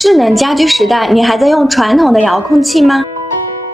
智能家居时代，你还在用传统的遥控器吗？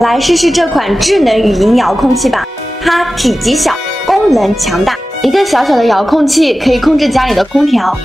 来试试这款智能语音遥控器吧，它体积小，功能强大。一个小小的遥控器可以控制家里的空调、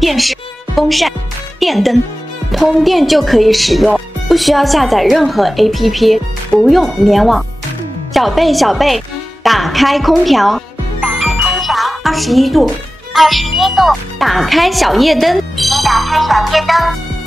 电视、风扇、电灯，通电就可以使用，不需要下载任何 APP，不用联网。小贝小贝，打开空调，打开空调，二十一度，二十一度，打开小夜灯，你打开小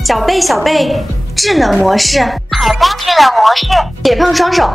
小贝小贝，智能模式，海光智能模式，解放双手，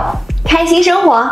开心生活。